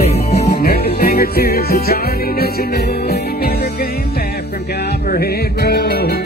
Lee. Another thing or two, so Charlie, don't you know, you never came back from Copperhead Road.